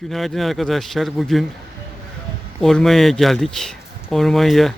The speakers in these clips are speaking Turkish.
Günaydın arkadaşlar. Bugün Ormanya'ya geldik. Ormanya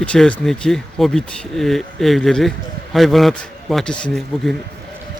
içerisindeki Hobbit e, evleri, hayvanat bahçesini bugün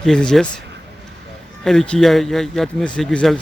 gezeceğiz. Her iki yer, yer, yerden de size güzel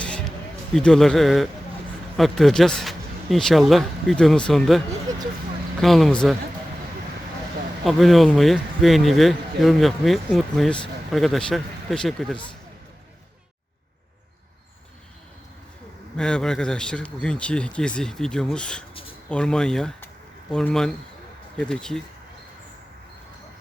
videolar e, aktaracağız. İnşallah videonun sonunda kanalımıza abone olmayı, beğeni ve yorum yapmayı unutmayız arkadaşlar. Teşekkür ederiz. Merhaba arkadaşlar. Bugünkü gezi videomuz Ormanya. Ormanya'daki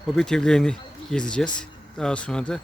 hobbit evlerini gezeceğiz. Daha sonra da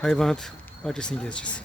hayvanat bahçesini gezeceğiz.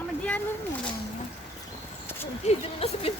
Ama diğerleri ne oluyor? يعني من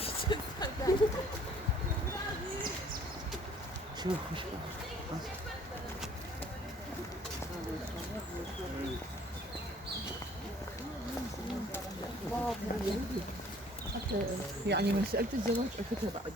سألت يعني مسألة الزواج أفتها بعد.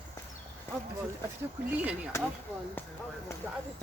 أفضل. أفتها كليا يعني. أفضل. أفضل. تعبت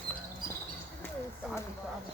تعبت تعبت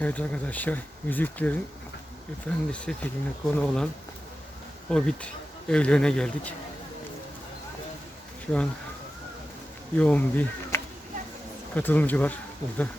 Evet arkadaşlar, Müziklerin Efendisi filmine konu olan Hobbit evlerine geldik. Şu an yoğun bir katılımcı var burada.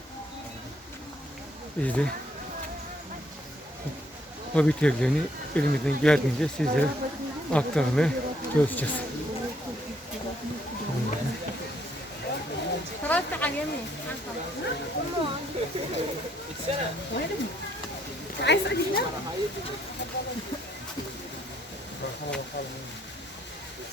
Biz de Hobbit evlerini elimizden geldiğince sizlere aktarmaya çalışacağız. خلاص تعال يمين عايز أجي هنا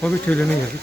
Hobbit evlerine geldik.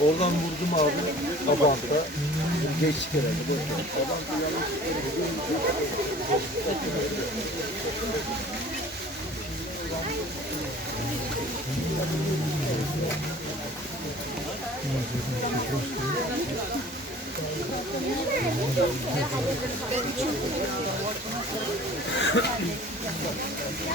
Oradan vurdum abi. Abanta. Geç herhalde.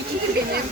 İkili benim.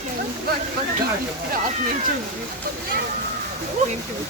Bak bak bir iftira atmaya çalışıyor. Benimki bu.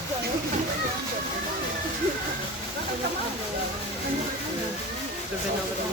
Dur ben alırım.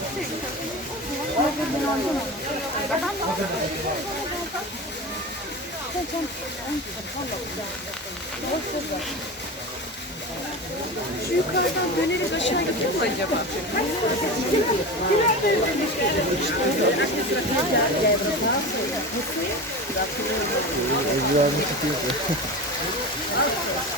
Şu yukarıdan dönerek aşağı gidiyor mu acaba?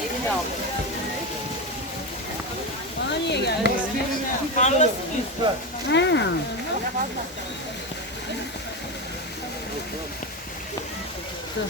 Elini aldım. Bana niye geldi? Parlasın mıyız? Hmm. Ito.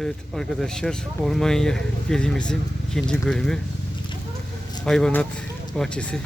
Evet arkadaşlar Ormanya gezimizin ikinci bölümü hayvanat bahçesi.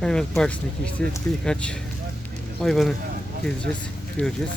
Hayvanat bahçesindeki işte birkaç hayvanı gezeceğiz, göreceğiz.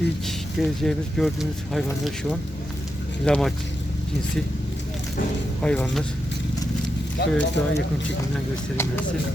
İlk gezeceğimiz gördüğünüz hayvanlar şu an lama cinsi hayvanlar. Şöyle daha yakın çekimden göstereyim ben size.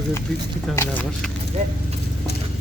Şurada bir, bir tane daha var.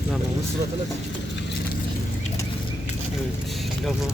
Lamamız. Evet, lama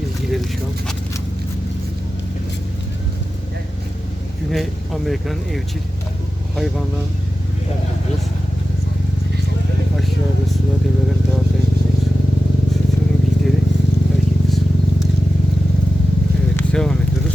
bilgileri şu an. Güney Amerika'nın evcil hayvanlarından bakıyoruz. Aşağıda suda develen dağda Sütunun bilgileri erkektir. Evet, devam ediyoruz.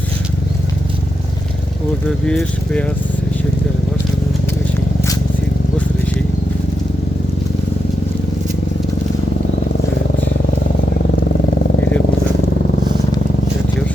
Burada bir beyaz eşekler var. Sanırım bu eşek cinsi Mısır eşeği. Evet. Bir de burada yatıyor.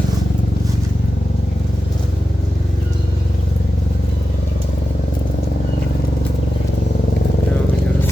Devam ediyoruz.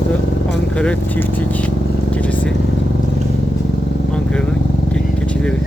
Bu da Ankara Tiftik Keçisi. Ankara'nın ge- keçileri.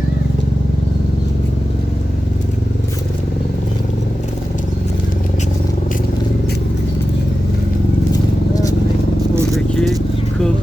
Buradaki kıl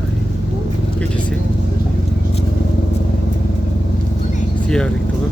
keçisi. Siyah renkli olan.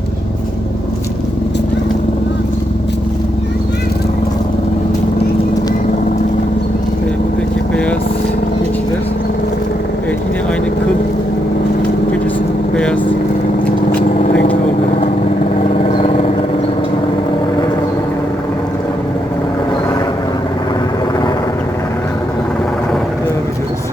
Ve buradaki beyaz keçiler evet, yine aynı kıl keçisinin beyaz renkli olduğunu devam ediyoruz.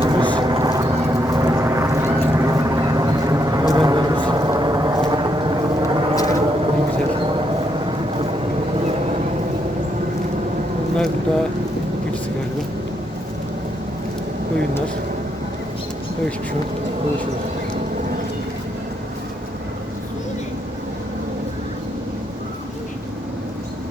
Gördüğümüz hayvanlarımız ne güzel. Bunlar daha keçisi galiba. Koyunlar. Karışmış o. Dolaşıyor.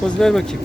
Poz ver bakayım.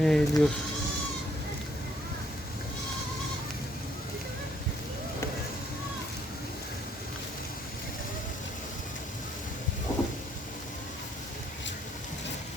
Evet, meyliyor.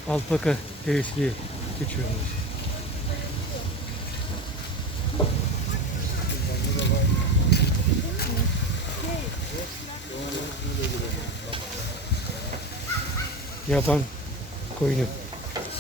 Alpaka devesiye geçiyoruz. Yaban koyunu.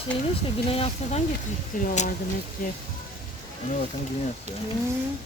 Şeyini işte Güney Asya'dan getirtiyorlar demek ki. Ana vatanı dünya yaptı ya. Hmm.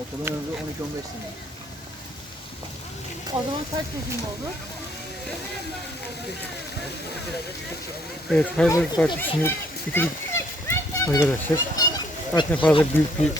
Ortalama ömrü 12-15 sene. O zaman kaç yaşında olur? Evet hayvanat bahçesini bitirdik arkadaşlar. Zaten fazla büyük bir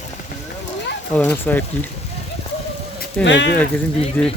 alana sahip değil. Genelde herkesin bildiği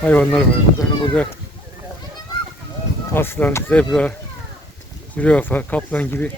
hayvanlar var. Burada, burada aslan, zebra, zürafa, kaplan gibi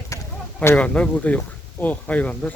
hayvanlar burada yok. O hayvanlar,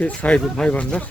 ve saydığım hayvanlar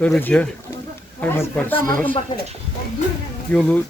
Darıca Hayvanat Bahçesi'nde var. Yolu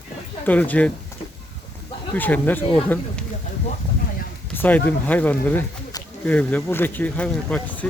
Darıca'ya düşenler oradan saydığım hayvanları görebilir. Buradaki hayvanat bahçesi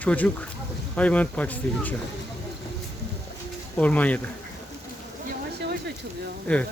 çocuk hayvanat bahçesi diye geçiyor. Ormanya'da. Yavaş yavaş açılıyor. Evet.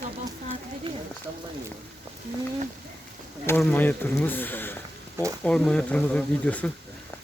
Sabah saatleri ya. Ormanya turumuz. O Ormanya turumuzun videosu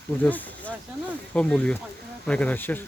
burada son buluyor arkadaşlar.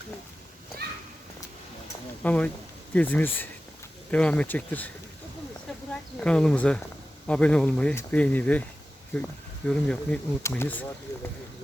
Ama gezimiz devam edecektir. Kanalımıza abone olmayı, beğeni ve yo- yorum yapmayı unutmayınız.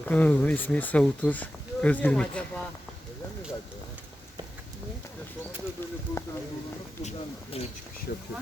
Kanalımın ismi Savutur Özgürmük. Sonunda böyle buradan dolanıp buradan e, çıkış yapıyor.